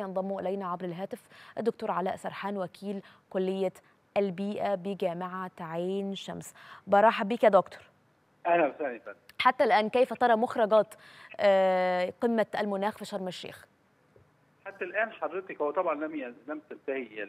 ينضم إلينا عبر الهاتف الدكتور علاء سرحان وكيل كلية البيئة بجامعة عين شمس. برحب بك يا دكتور. أهلا وسهلا. حتى الآن كيف ترى مخرجات آه، قمة المناخ في شرم الشيخ؟ حتى الآن حضرتك هو طبعا لم لم تنتهي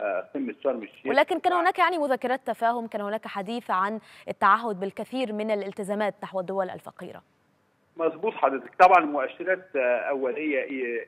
آه، قمة شرم الشيخ. ولكن كان هناك يعني مذكرات تفاهم كان هناك حديث عن التعهد بالكثير من الالتزامات نحو الدول الفقيرة. مظبوط حضرتك. طبعا مؤشرات آه، أولية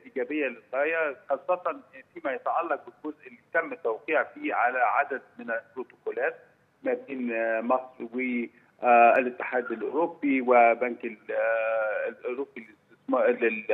إيجابية للغاية خاصة فيما يتعلق بالجزء اللي تم التوقيع فيه على عدد من البروتوكولات ما بين آه، مصر والاتحاد الأوروبي وبنك ال- آه، الأوروبي لل-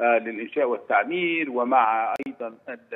آه، للإنشاء والتعمير ومع أيضا ال-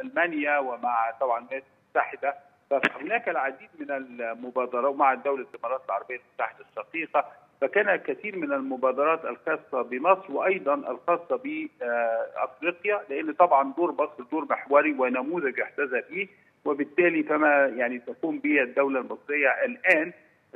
ألمانيا ومع طبعا الولايات المتحده فهناك العديد من المبادرات مع دولة الإمارات العربية المتحدة الشقيقة فكان الكثير من المبادرات الخاصة بمصر وأيضا الخاصة بأفريقيا لأن طبعا دور مصر دور محوري ونموذج يحتذى به وبالتالي فما يعني تقوم به الدولة المصرية الآن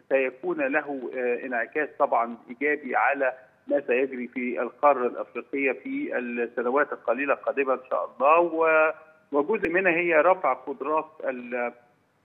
سيكون له انعكاس طبعا إيجابي على ما سيجري في القارة الأفريقية في السنوات القليلة القادمة إن شاء الله. وجزء منها هي رفع قدرات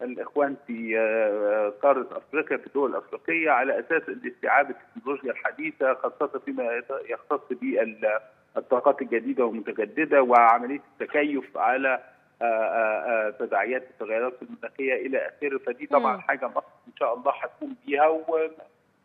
الإخوان في آه، قارة أفريقيا في الدول الافريقيه على أساس الاستيعاب التكنولوجيا الحديثة خاصة فيما يختص بالطاقات الجديدة والمتجددة وعملية التكيف على آه، آه، تداعيات التغيرات المناخيه إلى آخره فدي طبعا. حاجة مصر إن شاء الله هتقوم بيها و...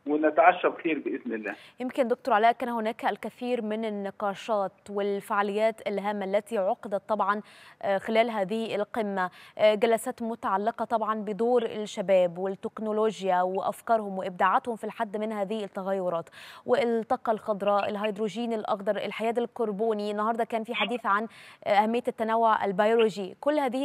ونتعشى بخير بإذن الله. يمكن دكتور علاء كان هناك الكثير من النقاشات والفعاليات الهامة التي عقدت طبعا آه، خلال هذه القمة. آه، جلسات متعلقة طبعا بدور الشباب والتكنولوجيا وأفكارهم وإبداعاتهم في الحد من هذه التغيرات. والطاقة الخضراء الهيدروجين الأخضر الحياد الكربوني. النهاردة كان في حديث عن آه، أهمية التنوع البيولوجي. كل هذه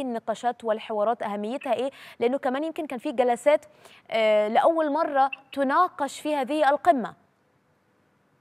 النقاشات والحوارات أهميتها إيه؟ لأنه كمان يمكن كان في جلسات آه، لأول مرة تناقش في هذه القمة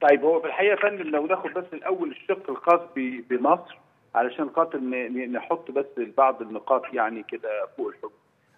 طيب هو في الحقيقة يا فندم لو ناخد بس الأول الشق الخاص بمصر علشان خاطر نحط بس بعض النقاط يعني كده فوق الحب.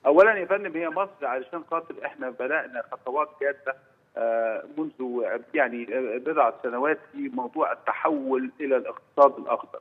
اولا يا فندم هي مصر علشان خاطر إحنا بدأنا خطوات جادة آه، منذ يعني آه، بضعه سنوات في موضوع التحول إلى الاقتصاد الأخضر.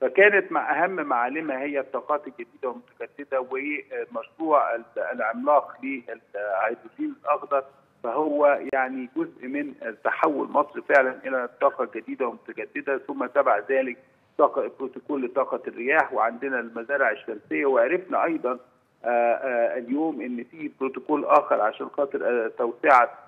فكانت مع أهم معالمها هي الطاقات الجديدة والمتجددة ومشروع ال- العملاق للهيدروجين الأخضر فهو يعني جزء من تحول مصر فعلا إلى الطاقه الجديده والمتجدده ثم تبع ذلك طاقة بروتوكول لطاقة الرياح وعندنا المزارع الشمسية وعرفنا أيضا آه، آه، اليوم إن في بروتوكول آخر عشان خاطر آه، توسعة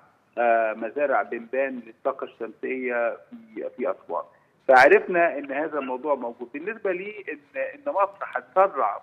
مزارع بنبان للطاقه الشمسية في في أسوان. فعرفنا إن هذا الموضوع موجود بالنسبة لي إن إن مصر هتسرع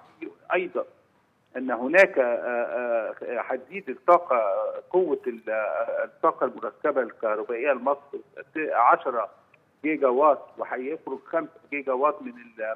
أيضا أن هناك آه، آه، هتزيد الطاقة قوة آه، الطاقة المركبة الكهربائية لمصر 10 جيجا وات وهيخرج 5 جيجا وات من ال-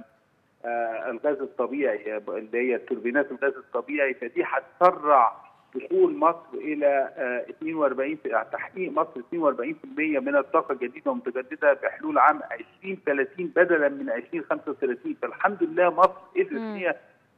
الغاز الطبيعي اللي هي توربينات الغاز الطبيعي فدي هتسرع دخول مصر إلى آه، 42 في تحقيق مصر 42% من الطاقة الجديدة والمتجدده بحلول عام 2030 بدلا من 2035 فالحمد لله مصر قدرت. هي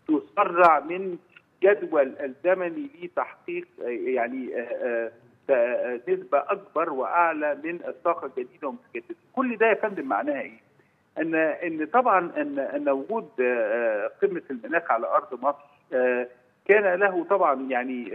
تسرع من جدول الزمني لتحقيق يعني آه، آه، آه، نسبة أكبر وأعلى من الطاقة الجديدة والمتجدده كل ده يا فندم معناها إيه؟ إن إن طبعا إن إن وجود قمة المناخ على أرض مصر كان له طبعا يعني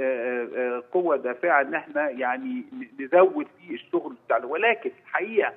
قوة دافعة إن إحنا يعني نزود في الشغل بتاعنا ولكن الحقيقة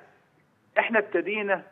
إحنا ابتدينا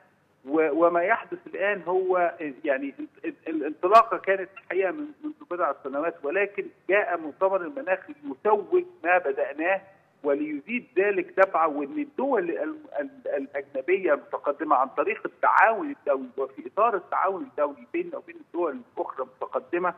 وما يحدث الآن هو يعني ال- ال- الانطلاقة كانت الحقيقة من منذ بضع سنوات ولكن جاء مؤتمر المناخ ليتوج ما بدأناه وليزيد ذلك دفعة وإن الدول ال- ال- الأجنبية المتقدمة عن طريق التعاون الدولي وفي إطار التعاون الدولي بيننا وبين الدول الأخرى المتقدمة.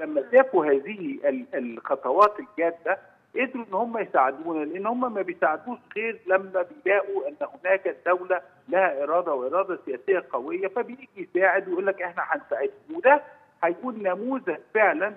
لما شافوا هذه ال- الخطوات الجادة قدروا إن هم يساعدونا لأن هم ما بيساعدوش غير لما بيلاقوا أن هناك دولة لها إرادة وإرادة سياسية قوية فبيجي يساعد ويقول لك إحنا هنساعدكم وده هيكون نموذج فعلا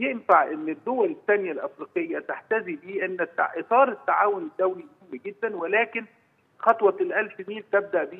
ينفع إن الدول الثانية الأفريقية تحتذي به إن. إطار التعاون الدولي مهم جدا ولكن خطوة الألف ميل تبدأ ب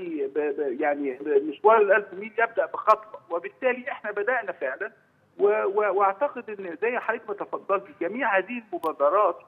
يعني مشوار الألف ميل يبدأ بخطوة وبالتالي إحنا بدأنا فعلا. وأعتقد إن زي حضرتك ما تفضلت جميع هذه المبادرات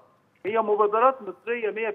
هي مبادرات مصرية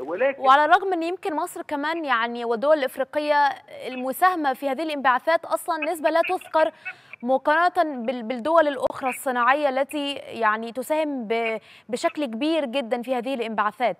100% ولكن وعلى الرغم إن يمكن مصر كمان يعني والدول الإفريقية المساهمة في هذه الانبعاثات أصلا نسبة لا تذكر مقارنة بالدول الأخرى الصناعية التي يعني تساهم بشكل كبير جدا في هذه الانبعاثات.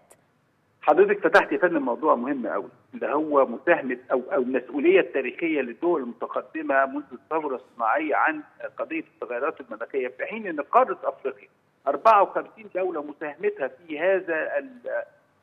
حضرتك فتحت يا فندم موضوع مهم قوي اللي هو مساهمة أو أو المسؤولية التاريخية للدول المتقدمة منذ الثورة الصناعية عن قضية التغيرات المناخيه في حين إن قارة أفريقيا 54 دولة مساهمتها في هذا ال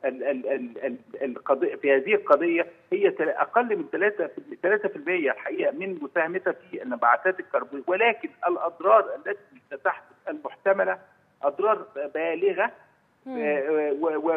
ال ال ال ال القضية في هذه القضية هي أقل من 3 3% الحقيقة من مساهمتها في انبعاثات الكربون ولكن الأضرار التي ستحدث المحتملة أضرار بالغة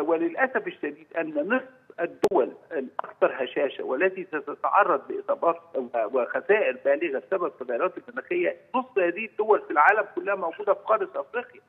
وللأسف الشديد أن نصف الدول الأكثر هشاشة والتي ستتعرض لإصابات وخسائر بالغة بسبب التغيرات المناخيه نصف هذه الدول في العالم كلها موجودة في قارة أفريقيا.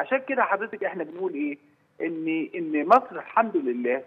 عشان كده حضرتك إحنا بنقول إيه؟ ان ان مصر الحمد لله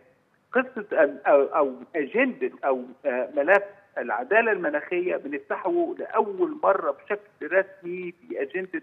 قصة أو أجندة أو ملف العدالة المناخية بنفتحه لأول مرة بشكل رسمي في أجندة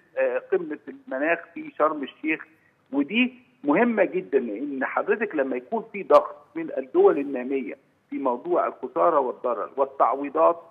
قمة المناخ في شرم الشيخ. ودي مهمة جدا لأن حضرتك لما يكون في ضغط من الدول النامية في موضوع الخسارة والضرر والتعويضات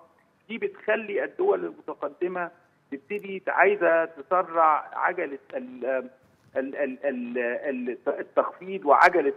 دي بتخلي الدول المتقدمة تبتدي عايزة تسرع عجلة التخفيض وعجلة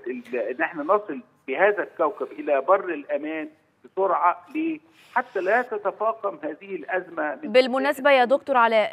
إن إحنا نصل بهذا الكوكب إلى بر الأمان بسرعة ليه؟ حتى لا تتفاقم هذه الأزمة من بالمناسبة يا دكتور علاء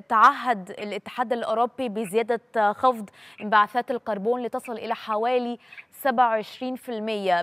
تعهد الاتحاد الأوروبي بزيادة خفض انبعاثات الكربون لتصل إلى حوالي 27%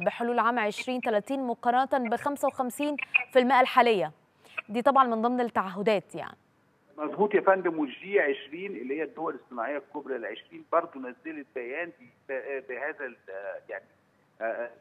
بحلول عام 2030 مقارنة ب 55% الحالية. دي طبعا من ضمن التعهدات يعني. مظبوط يا فندم والجي 20 اللي هي الدول الصناعية الكبرى ال 20 برضه نزلت بيان بهذا يعني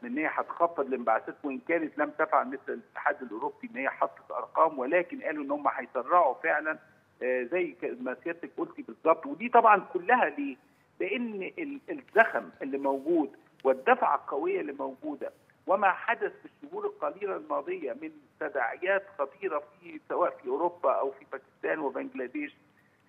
إن هي هتخفض الانبعاثات وإن كانت لم تفعل مثل الاتحاد الأوروبي إن هي حطت أرقام ولكن قالوا إن هم هيسرعوا فعلا زي ما سيادتك قلتي بالظبط ودي طبعا كلها ليه؟ لأن الزخم اللي موجود والدفعة القوية اللي موجودة وما حدث في الشهور القليلة الماضية من تداعيات خطيرة في سواء في أوروبا أو في باكستان وبنجلاديش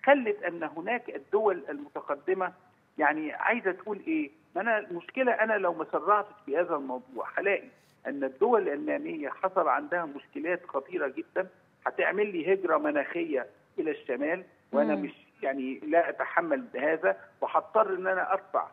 خلت أن هناك الدول المتقدمة يعني عايزة تقول إيه؟ ما أنا المشكلة أنا لو ما سرعتش في هذا الموضوع هلاقي أن الدول الناميه حصل عندها مشكلات خطيرة جدا هتعمل لي هجرة مناخية إلى الشمال وأنا مش يعني لا أتحمل هذا وهضطر إن أنا آه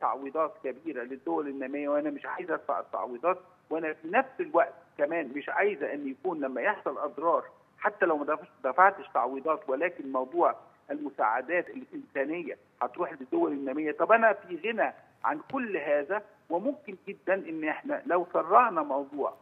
تعويضات كبيرة للدول النامية وأنا مش عايز أدفع التعويضات وأنا في نفس الوقت كمان مش عايزه إن يكون لما يحصل أضرار حتى لو ما دفعتش تعويضات ولكن موضوع المساعدات الإنسانية هتروح للدول النامية. طب أنا في غنى عن كل هذا وممكن جدا إن إحنا لو سرعنا موضوع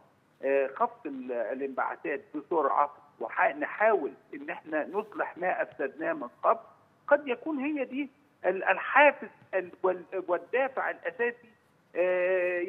خفض الانبعاثات بسرعة ونحاول إن إحنا نصلح ما أفسدناه من قبل قد يكون هي دي الحافز والدافع الأساسي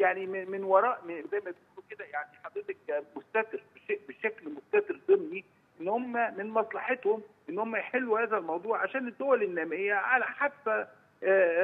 يعني من وراء زي ما بيقولوا كده يعني حضرتك مستتر بشكل مستتر ضمني إن هم من مصلحتهم إن هم يحلوا هذا الموضوع عشان الدول النامية على حتى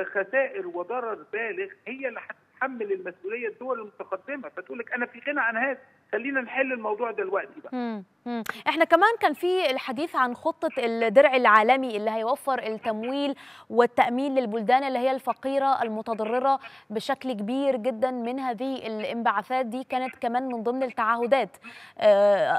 خسائر وضرر بالغ هي اللي هتتحمل المسؤولية الدول المتقدمة فتقول لك أنا في غنى عن هذا خلينا نحل الموضوع دلوقتي بقى مم. مم. إحنا كمان كان في الحديث عن خطة الدرع العالمي اللي هيوفر التمويل والتأمين للبلدان اللي هي الفقيرة المتضررة بشكل كبير جدا من هذه الانبعاثات دي كانت كمان من ضمن التعهدات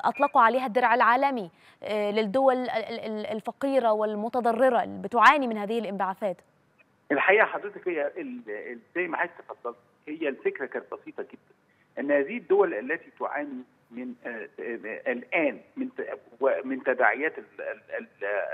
أطلقوا عليها الدرع العالمي للدول الفقيرة والمتضررة اللي بتعاني من هذه الانبعاثات الحقيقة حضرتك هي زي ما حضرتك تفضلت هي الفكرة كانت بسيطة جدا. إن هذه الدول التي تعاني من الآن من من تداعيات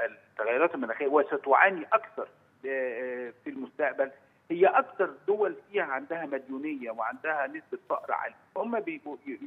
التغيرات المناخية وستعاني أكثر في المستقبل. هي أكثر دول فيها عندها مديونية وعندها نسبة فقر عالية. هم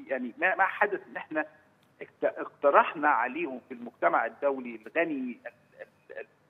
يعني ما ما حدث إن إحنا اقترحنا عليهم في المجتمع الدولي الغني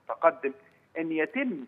المتقدم أن يتم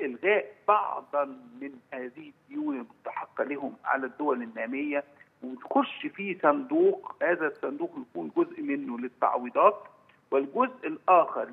إلغاء بعضا من هذه الديون المستحقه لهم على الدول النامية. وتخش في صندوق هذا الصندوق يكون جزء منه للتعويضات والجزء الآخر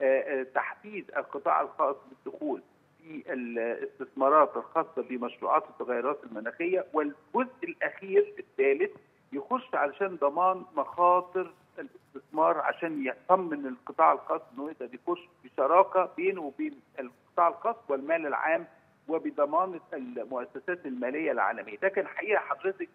لتحفيز القطاع الخاص بالدخول في الاستثمارات الخاصة بمشروعات التغيرات المناخية والجزء الأخير الثالث يخش علشان ضمان مخاطر الاستثمار عشان يطمن القطاع الخاص إنه يقدر يخش بشراكة بينه وبين القطاع الخاص والمال العام وبضمانه المؤسسات المالية العالمية. ده كان حقيقة حضرتك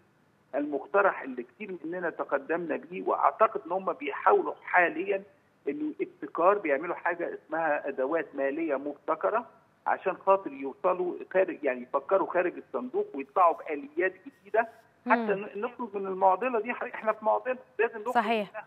المقترح اللي كتير مننا تقدمنا بيه وأعتقد إن هم بيحاولوا حاليا انه ابتكار بيعملوا حاجة اسمها أدوات مالية مبتكرة عشان خاطر يوصلوا خارج يعني يفكروا خارج الصندوق ويطلعوا بآليات جديدة حتى مم. نخرج من المعضلة دي إحنا في معضلة لازم نخرج صحيح. منها.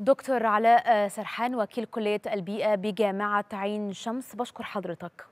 دكتور علاء سرحان وكيل كلية البيئة بجامعة عين شمس بشكر حضرتك